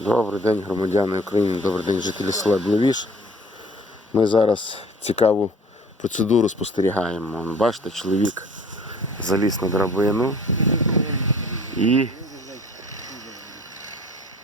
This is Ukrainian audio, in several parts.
Добрий день, громадяни України, добрий день, жителі села Блевіш. Ми зараз цікаву процедуру спостерігаємо. Бачите, чоловік заліз на драбину і,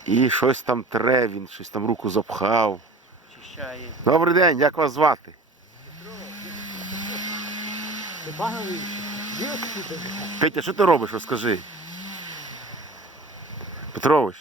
і щось там тре, він щось там руку запхав. Добрий день, як вас звати? Петя, що ти робиш, розкажи. Петрович,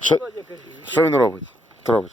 Що- що він робить? Кажи.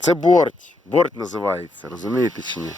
Це борть. Борть називається, розумієте чи ні?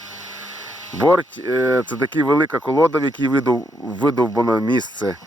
Борть е, це така велика колода, в якій видов, видовбано місце,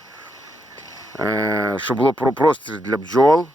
е, щоб було про- простір для бджол.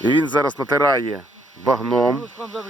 І він зараз натирає багном,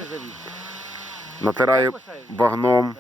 завів. натирає багном,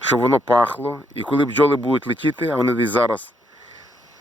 щоб воно пахло. І коли бджоли будуть летіти, а вони десь зараз,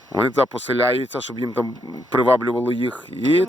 вони туди поселяються, щоб їм там приваблювало їх. І.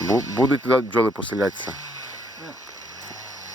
Бу- Будуть туди бджоли поселятися.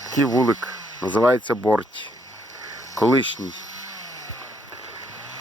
Такий вулик називається борть. Колишній.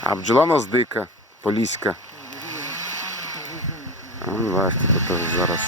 А бджола у нас дика, поліська. Ну, зараз.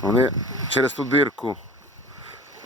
Вони через ту дирку,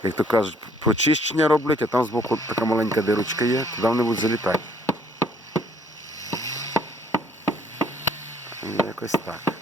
як то кажуть, прочищення роблять, а там збоку така маленька дирочка є, туди вони будуть залітати. e é quest'acqua.